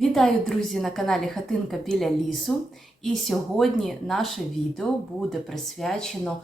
Вітаю, друзі, на каналі Хатинка біля лісу. І сьогодні наше відео буде присвячено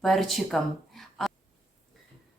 перчикам, а,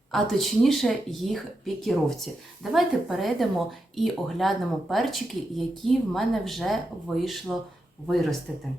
а точніше їх пікіровці. Давайте перейдемо і оглянемо перчики, які в мене вже вийшло виростити.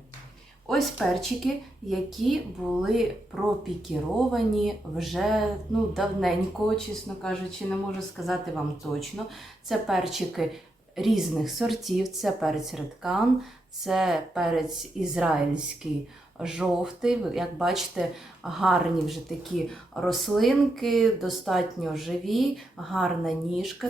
Ось перчики, які були пропікіровані вже ну, давненько, чесно кажучи, не можу сказати вам точно. Це перчики різних сортів: це перець редкан, це перець ізраїльський жовтий. Як бачите, гарні вже такі рослинки, достатньо живі, гарна ніжка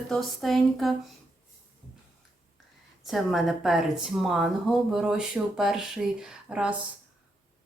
товстенька. Це в мене перець манго, вирощую перший раз.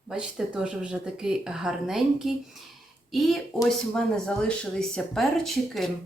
Бачите, теж вже такий гарненький. І ось в мене залишилися перчики,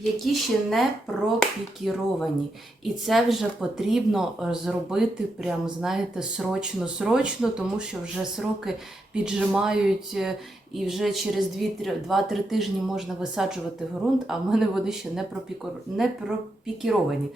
які ще не пропікіровані. І це вже потрібно зробити, прям, знаєте, срочно-срочно, тому що вже сроки піджимають, е, і вже через 2-3 тижні можна висаджувати ґрунт, а в мене вони ще не, пропікор... не пропікіровані.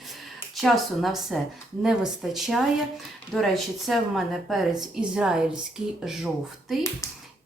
Часу на все не вистачає. До речі, це в мене перець ізраїльський жовтий.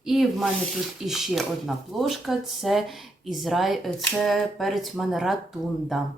І в мене тут іще одна плошка це ізра... це перець в мене ратунда.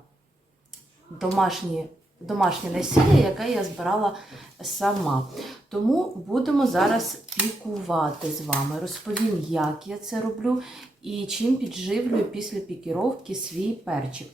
Домашні, домашнє насіння, яке я збирала сама. Тому будемо зараз пікувати з вами. Розповім, як я це роблю і чим підживлюю після пікіровки свій перчик.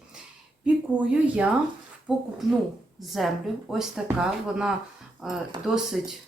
Пікую я в покупну землю. Ось така. Вона е, досить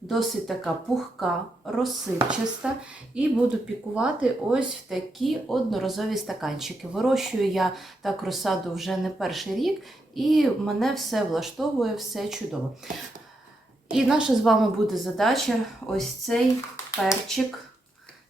досить така пухка, розсипчаста. І буду пікувати ось в такі одноразові стаканчики. Вирощую я так розсаду вже не перший рік, і мене все влаштовує, все чудово. І наша з вами буде задача ось цей перчик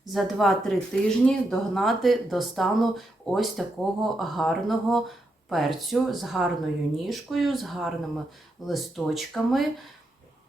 за 2-3 тижні догнати до стану ось такого гарного перцю з гарною ніжкою, з гарними листочками.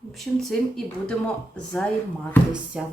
В общем, цим і будемо займатися.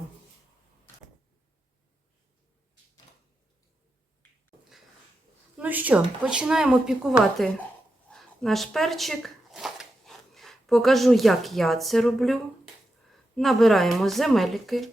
Ну що, починаємо пікувати наш перчик. Покажу, як я це роблю. Набираємо земельки.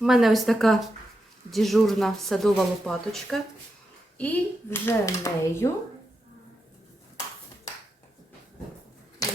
У мене ось така діжурна садова лопаточка. І вже нею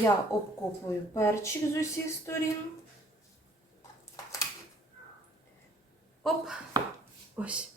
я обкопую перчик з усіх сторін. Оп, ось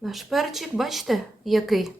наш перчик, бачите, який?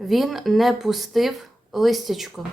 Він не пустив листячко.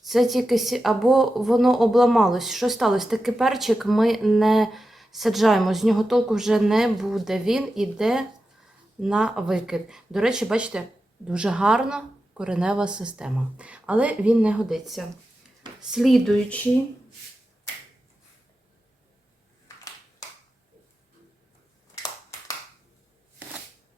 Це тільки сі... або воно обламалось. Що сталося? Такий перчик ми не саджаємо, з нього толку вже не буде. Він іде на викид. До речі, бачите, дуже гарна коренева система. Але він не годиться. Слідуючий.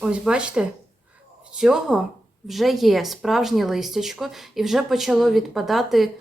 Ось бачите, в цього вже є справжнє листячко, і вже почало відпадати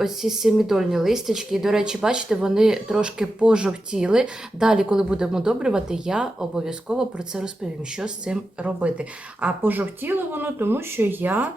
оці семідольні листячки. І, до речі, бачите, вони трошки пожовтіли. Далі, коли будемо одобрювати, я обов'язково про це розповім, що з цим робити. А пожовтіло воно, тому що я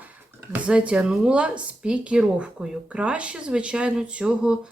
затягнула з пікіровкою. Краще, звичайно, цього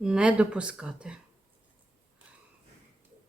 не допускати.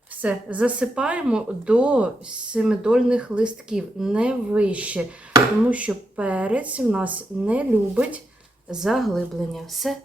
Все, засипаємо до семидольних листків, не вище, тому що перець в нас не любить заглиблення. Все,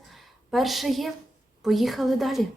перше є. Поїхали далі.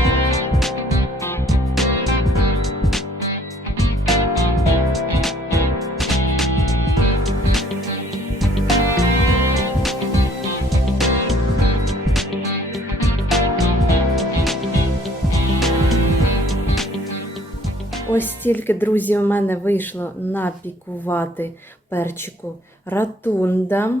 Ось стільки, друзі, у мене вийшло напікувати перчику ратунда.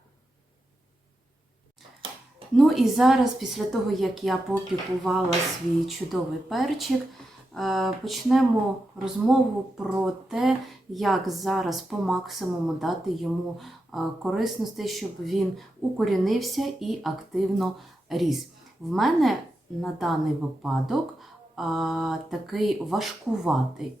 Ну і зараз, після того, як я попікувала свій чудовий перчик, е, почнемо розмову про те, як зараз по максимуму дати йому е, корисностей, щоб він укорінився і активно ріс. В мене на даний випадок а, такий важкуватий.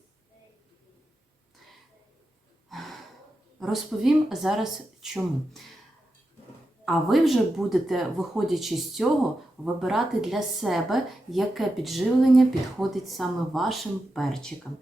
Розповім зараз чому. А ви вже будете, виходячи з цього, вибирати для себе, яке підживлення підходить саме вашим перчикам.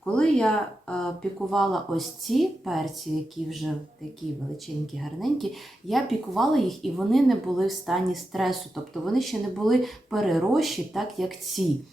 Коли я е, пікувала ось ці перці, які вже такі величенькі, гарненькі, я пікувала їх і вони не були в стані стресу, тобто вони ще не були перерощі, так як ці.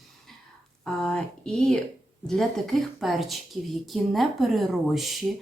І для таких перчиків, які не перерощі,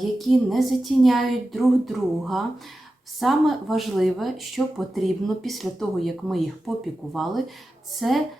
які не затіняють друг друга, саме важливе, що потрібно після того, як ми їх попікували, це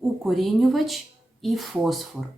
укорінювач і фосфор.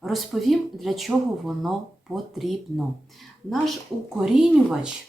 Розповім, для чого воно потрібно. Наш укорінювач,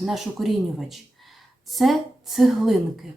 наш укорінювач це цеглинки.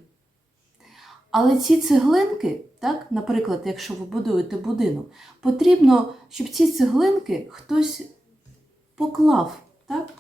Але ці цеглинки, так, наприклад, якщо ви будуєте будинок, потрібно, щоб ці цеглинки хтось поклав. Так?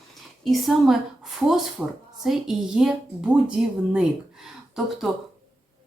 І саме фосфор це і є будівник. Тобто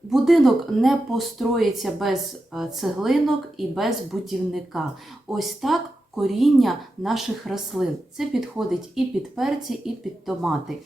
будинок не построїться без е, цеглинок і без будівника. Ось так коріння наших рослин. Це підходить і під перці, і під томати.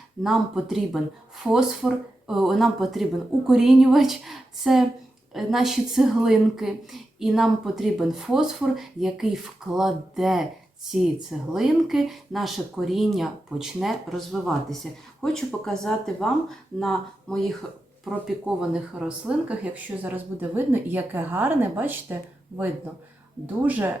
Нам потрібен фосфор, нам потрібен укорінювач, це е, наші цеглинки, і нам потрібен фосфор, який вкладе ці цеглинки, наше коріння почне розвиватися. Хочу показати вам на моїх пропікованих рослинках, якщо зараз буде видно, яке гарне, бачите, видно. Дуже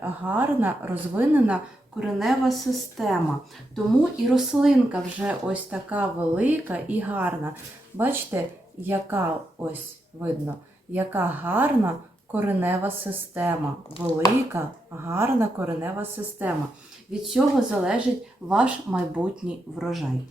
гарна розвинена коренева система. Тому і рослинка вже ось така велика і гарна. Бачите, яка ось видно, яка гарна коренева система. Велика, гарна коренева система. Від цього залежить ваш майбутній врожай.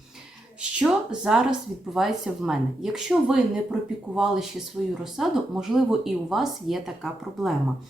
Що зараз відбувається в мене? Якщо ви не пропікували ще свою розсаду, можливо, і у вас є така проблема.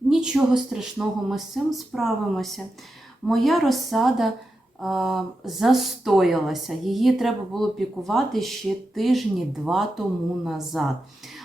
Нічого страшного, ми з цим справимося. Моя розсада а, застоялася, її треба було пікувати ще тижні-два тому назад.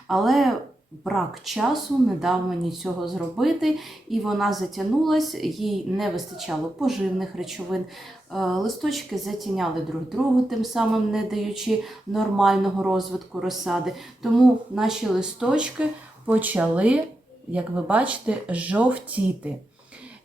Але брак часу не дав мені цього зробити, і вона затягнулась, їй не вистачало поживних речовин. Е, Листочки затіняли друг другу, тим самим не даючи нормального розвитку розсади. Тому наші листочки почали, як ви бачите, жовтіти.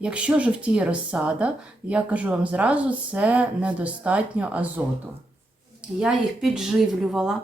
Якщо жовтіє розсада, я кажу вам зразу, це недостатньо азоту. Я їх підживлювала,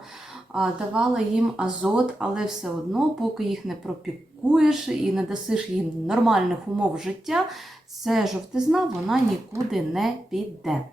давала їм азот, але все одно, поки їх не пропікуєш і не дасиш їм нормальних умов життя, ця жовтизна вона нікуди не піде.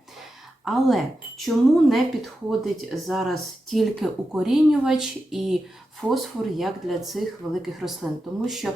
Але чому не підходить зараз тільки укорінювач і фосфор як для цих великих рослин? Тому що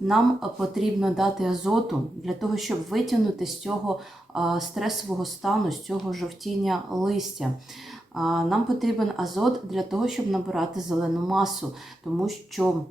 нам потрібно дати азоту для того, щоб витягнути з цього стресового стану, з цього жовтіння листя. Нам потрібен азот для того, щоб набирати зелену масу, тому що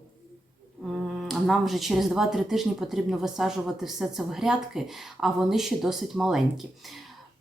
нам вже через 2-3 тижні потрібно висаджувати все це в грядки, а вони ще досить маленькі.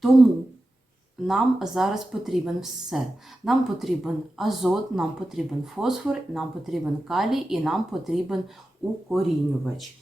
Тому нам зараз потрібен все. Нам потрібен азот, нам потрібен фосфор, нам потрібен калій і нам потрібен укорінювач.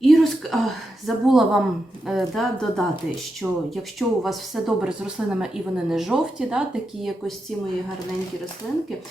І розк... а, забула вам е, да, додати, що якщо у вас все добре з рослинами і вони не жовті, да, такі як ось ці мої гарненькі рослинки,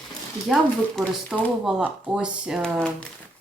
я б використовувала ось е,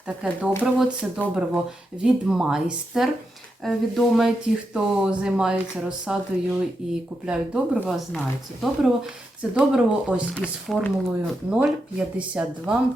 таке добриво. Це добриво від майстер. Е, Відоме, ті, хто займаються розсадою і купляють добрива, знають це добриво. Це добриво ось із формулою 0,52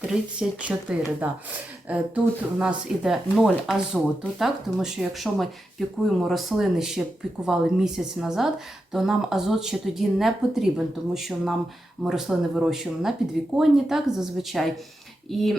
34. Да. Е, Тут у нас іде 0 азоту, так? тому що якщо ми пікуємо рослини, ще пікували місяць назад, то нам азот ще тоді не потрібен, тому що нам ми рослини вирощуємо на підвіконні, так, зазвичай. І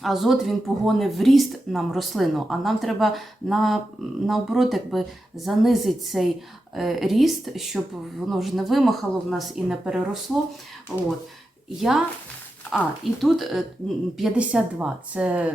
азот він погонить в ріст нам рослину, а нам треба на, наоборот якби занизити цей е, ріст, щоб воно вже не вимахало в нас і не переросло. От. Я а, і тут е, 52 це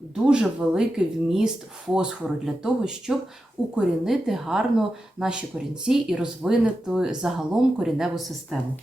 дуже великий вміст фосфору для того, щоб укорінити гарно наші корінці і розвинути загалом коріневу систему.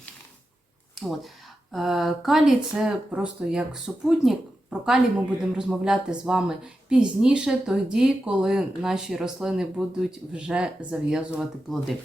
От. Е, Калій це просто як супутник. Про калій ми будемо розмовляти з вами пізніше, тоді, коли наші рослини будуть вже зав'язувати плоди.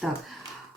Так.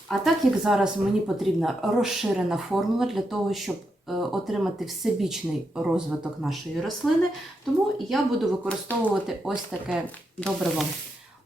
А так як зараз мені потрібна розширена формула для того, щоб е, отримати всебічний розвиток нашої рослини, тому я буду використовувати ось таке добриво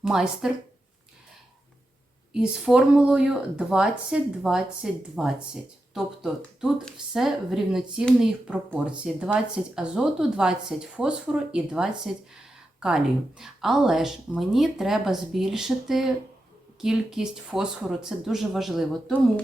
майстер із формулою 20-20-20. Тобто тут все в рівноцінній пропорції: 20 азоту, 20 фосфору і 20 калію. Але ж мені треба збільшити кількість фосфору, це дуже важливо. Тому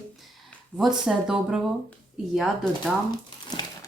в оце добриво я додам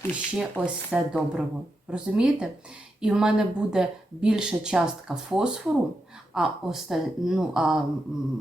іще ось це добриво. Розумієте? І в мене буде більша частка фосфору, а, оста... ну, а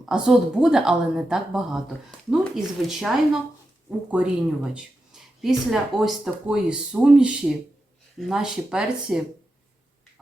азот буде, але не так багато. Ну і, звичайно, укорінювач. Після ось такої суміші наші перці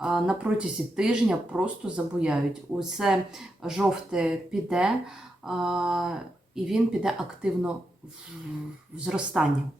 на протязі тижня просто забуяють. Усе жовте піде, і він піде активно в в зростання.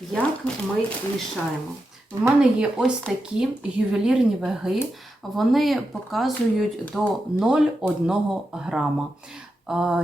Як ми мішаємо? У мене є ось такі ювелірні ваги, вони показують до 0,1 грама.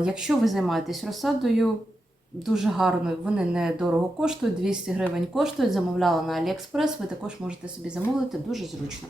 Якщо ви займаєтесь розсадою, дуже гарно, вони не дорого коштують, 200 гривень коштують. Замовляла на AliExpress, ви також можете собі замовити, дуже зручно.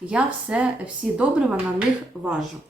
Я все, всі добрива на них важу.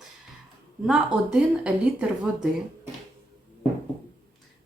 На 1 літр води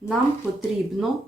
нам потрібно.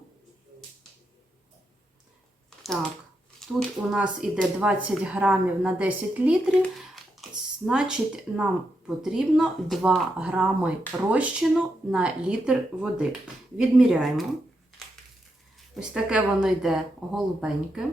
Так, тут у нас іде 20 грамів на 10 літрів. Значить, нам потрібно 2 грами розчину на літр води. Відміряємо. Ось таке воно йде голубеньке.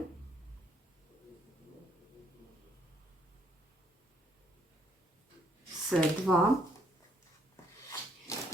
Все, 2.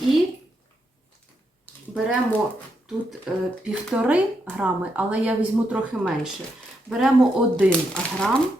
І беремо тут е, півтори грами, але я візьму трохи менше. Беремо 1 грам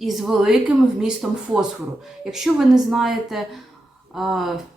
із великим вмістом фосфору. Якщо ви не знаєте,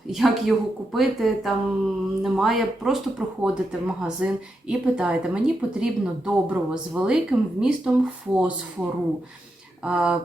як його купити, там немає, просто проходите в магазин і питаєте, мені потрібно добриво з великим вмістом фосфору.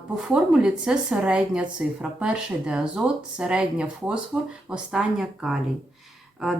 По формулі це середня цифра. Перший йде середня фосфор, остання калій.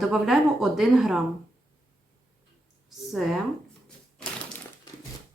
Додаємо 1 грам. Все.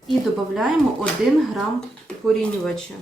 І додаємо 1 грам укорінювача.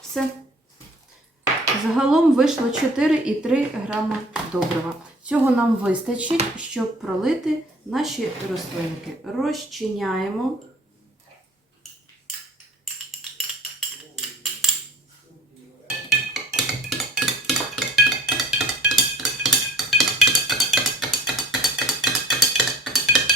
Все. Загалом вийшло 4,3 грама добрива. Цього нам вистачить, щоб пролити наші рослинки. Розчиняємо.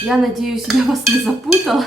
Я надіюсь, я вас не запутала.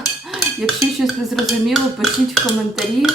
Якщо щось не зрозуміло, пишіть в коментарі.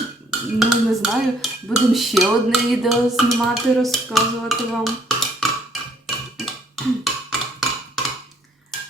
Ну, не знаю, будемо ще одне відео знімати, розказувати вам.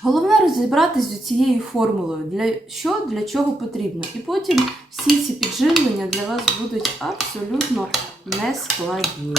Головне розібратися з цією формулою, для що для чого потрібно. І потім всі ці підживлення для вас будуть абсолютно нескладні.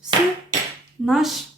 Все, наш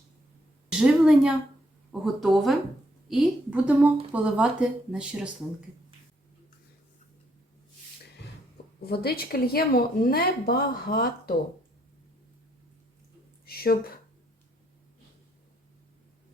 живлення готове і будемо поливати наші рослинки. Водички л'ємо небагато, щоб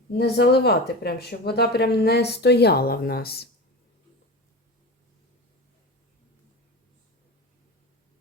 не заливати, прям, щоб вода прям не стояла в нас.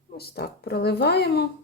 Ось так проливаємо.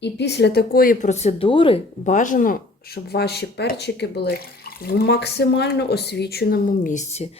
І після такої процедури бажано, щоб ваші перчики були в максимально освіченому місці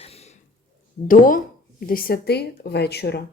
до 10 вечора.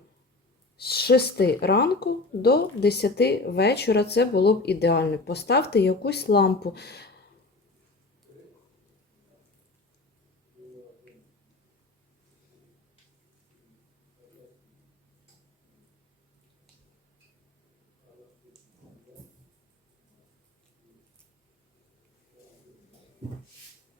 З 6 ранку до 10 вечора це було б ідеально. Поставте якусь лампу.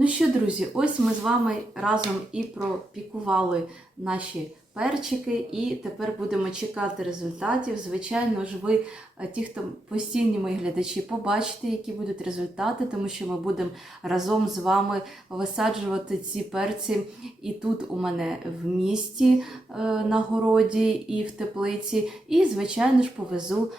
Ну що, друзі, ось ми з вами разом і пропікували наші перчики, і тепер будемо чекати результатів. Звичайно ж, ви, е, ті, хто постійні мої глядачі, побачите, які будуть результати, тому що ми будемо разом з вами висаджувати ці перці і тут у мене в місті е, на городі, і в теплиці. І, звичайно ж, повезу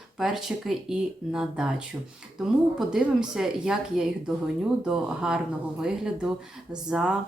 перчики і на дачу. Тому подивимося, як я їх догоню до гарного вигляду за,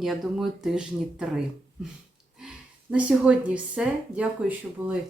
я думаю, тижні три. На сьогодні все. Дякую, що були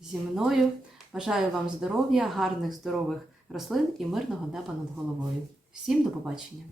зі мною. Бажаю вам здоров'я, гарних здорових рослин і мирного неба над головою. Всім до побачення!